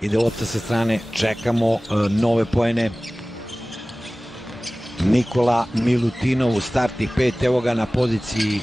Ide lopta sa strane, čekamo e, nove poene. Nikola Milutinov u startih pet, evo ga na poziciji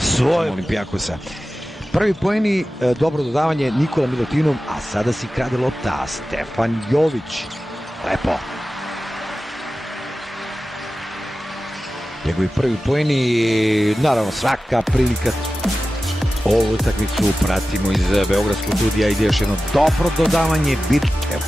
svoje Olimpijakosa. Prvi poeni, e, dobro dodavanje Nikola Milutinov, a sada si krade lopta Stefan Jović. Lepo. Njegovi prvi poeni, naravno svaka prilika Ovu utakmicu pratimo iz Beogradskog studija, ide još jedno dobro dodavanje, bit, evo,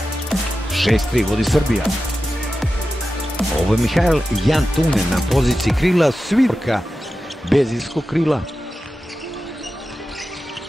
6-3 vodi Srbija. Ovo je Mihajl Jantune na poziciji krila, svirka bez iskog krila.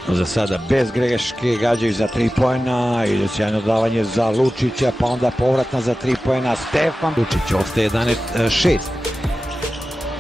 Za sada bez greške gađaju za 3 pojena, ide sjajno dodavanje za Lučića, pa onda povratna za 3 pojena Stefan Lučić, ostaje 11-6.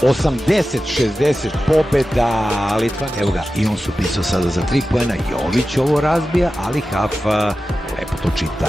80-60 pobeda Litva. Evo ga, i on su pisao sada za 3 pojena. Jović ovo razbija, ali Hafa lepo to čita.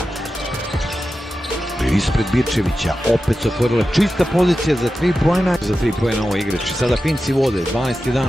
Ispred Birčevića, opet se otvorila čista pozicija za 3 pojena. Za 3 pojena ovo igrač. Sada Finci vode, 12-11.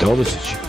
Teodosić.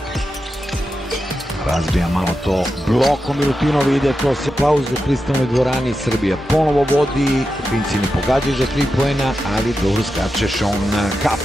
Razbija malo to. Blokom Milutinovi ide to se pauzu u kristalnoj dvorani. Srbija ponovo vodi. Finci ne pogađaju za tri poena ali dobro skače Sean Kap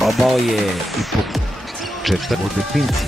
probao je i po četvr vode Finci.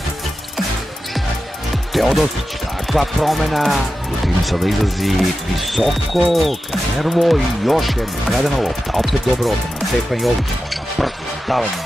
Teodosić kakva promena. Milutino sada izlazi visoko Nervo i još jedna kradena lopta. Opet dobro obrana Stefan Jović na prvi davanje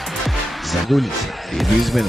za Duljice izmenu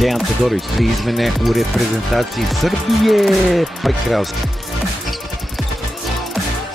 Dejan Todorović, tri izmene u reprezentaciji Srbije. Prekrao se.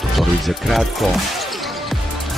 Todorović za kratko.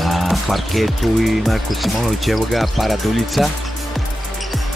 Na parketu i Marko Simonović, evo ga, Paraduljica.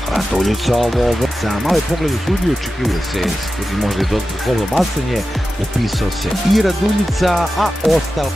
Paraduljica ovo, sa male pogled u sudiju, očekivuje se studi možda i dodatno kolo bacanje. Upisao se i Raduljica, a ostao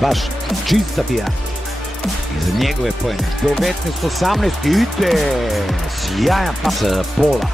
baš čista bija iza njegove pojene. 19-18 ide sjajan pas pola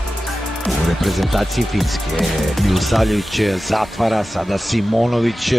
u reprezentaciji Finske. Milosavljević zatvara, sada Simonović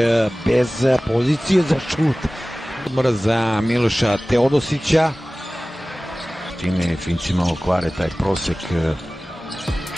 bez pozicije za šut. Odmora za Miloša Teodosića. Time Finci malo kvare taj prosek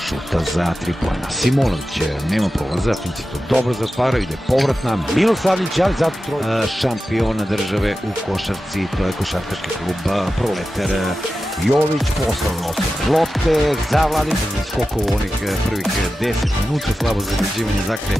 šuta za tri pojena. Simonović nema prolaza, Finci to dobro zatvaraju, ide povratna. Milosavljić, ali zato troj. Šampiona države u košarci, to je košarkaški klub Proleter. Jović poslovno se lopte za Vladin. Skokovo onih prvih 10 minuta, slabo zagrađivanje zakre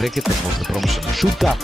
reketa, posle promašana šuta.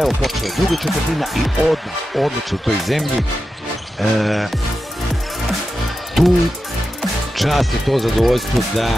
Evo, počela je druga četvrtina i odmah, odlično u toj zemlji. Tu čast je to zadovoljstvo da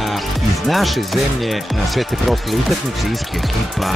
iz naše zemlje na sve te prostale utakmice ispije ekipa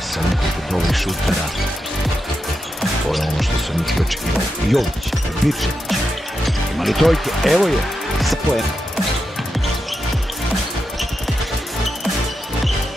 sa nekoliko dobrih šutera. To je ono što su njih očekivali. Jović, Birčević, imali trojke, evo je, spojen.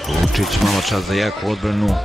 Lučić malo čas za jaku odbranu.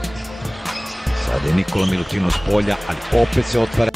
Sada je Nikola Milutino s polja, ali opet se otvara.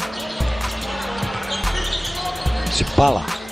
Se pala.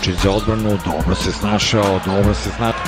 Vučić za odbranu, dobro se snašao, dobro se snašao.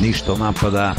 Ništa od napada,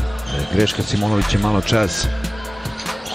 greška Simonović je malo čas,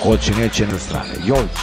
hoće, neće na strane. Jović.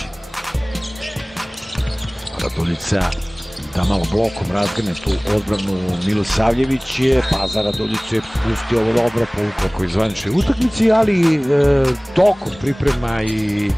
Raduljica da malo blokom razgrne tu odbranu Milosavljević je, pa za Raduljicu je pustio ovo dobro povukao koji zvaničnoj utakmici, ali e, tokom priprema i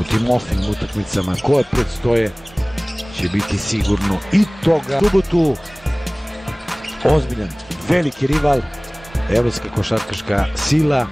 u tim ofnim utakmicama koje predstoje će biti sigurno i toga. Subotu ozbiljan, veliki rival, evropska košarkaška sila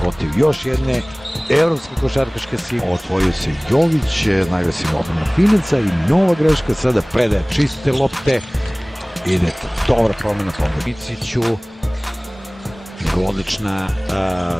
protiv još jedne evropske košarkaške sile. Otvojio se Jović, najvesim odmana Finaca i nova greška, sada predaje čiste lopte. Ide dobra promjena po Biciću odlična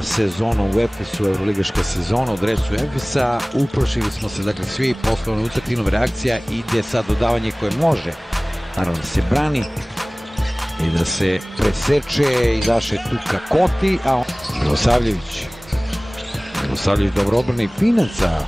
sezona u Efesu, Euroligaška sezona od Resu Efesa. Uprošili smo se, dakle, svi poslovne utaktinove reakcija. Ide sad dodavanje koje može, naravno, da se brani i da se preseče i daše Tuka Koti, a on... Milosavljević. Milosavljević dobro i Finaca.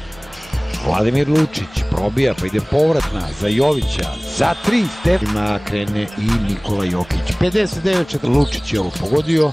Vladimir Lučić probija pa ide povratna za Jovića za tri Stefima krene i Nikola Jokić 59 Lučić je ovo pogodio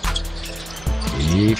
i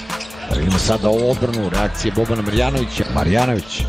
vidimo sada ovu obranu reakcije Bobana Marjanovića Marjanović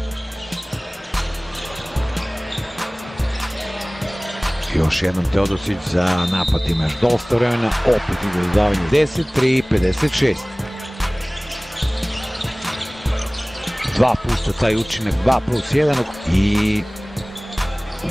Još jednom Teodosić za napad ima još dosta vremena, opet ide dodavanje 10-3, 56. Dva puta taj učinak, 2 plus 1 i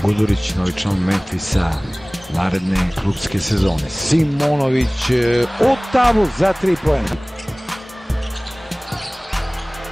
Gudurić, novi član Memphisa, naredne klubske sezone. Simonović u tabu za 3 pojena.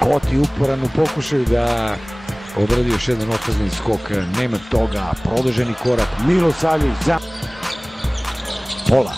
Koti uporan u pokušaju da odradi još jedan ofazni skok, nema toga, produženi korak, Milo Saljić za pola.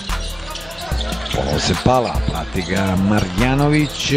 Ponovo se pala, prati ga Marjanović.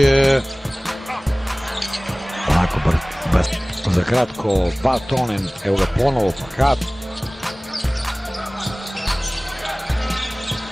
Onako, bas, za kratko, Batonen, evo ga ponovo, Fahat.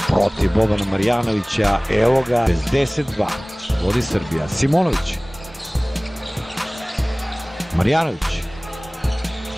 Protiv Bobana Marjanovića, evo ga, 10-2, vodi Srbija. Simonović. Marjanović.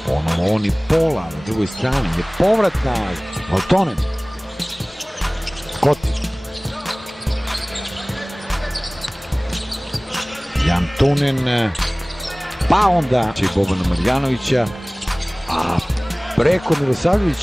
Ponovo on i pola na drugoj strani. Je povratna Valtonen. Koti. Jan Tunen. Pa onda će Bobana Marjanovića. A preko Milosavljević.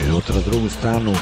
Idutra na drugu stranu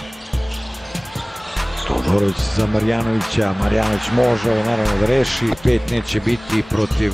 Todorović za Marjanovića, Marjanović može ovo naravno da reši, pet neće biti protiv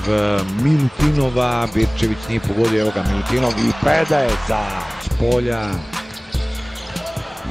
Milutinova, Birčević nije pogodio, evo ga Milutinov i predaje za spolja.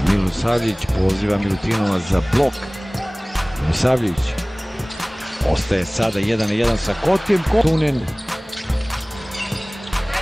Milosavljić poziva Milutinova za blok. Milosavljić ostaje sada 1 na 1 sa Kotijem, Tunen,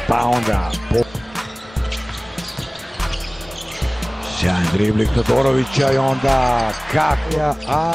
pa onda Sjajan driblik Todorovića i onda Kakja, a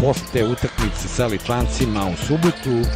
posle utakmice sa Litvancima u subotu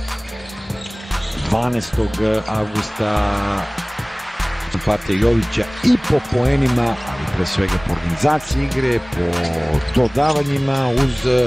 12. augusta partija Jovića i po poenima, ali pre svega po organizaciji igre, po dodavanjima uz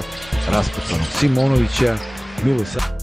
raspucanog Simonovića, Milosa.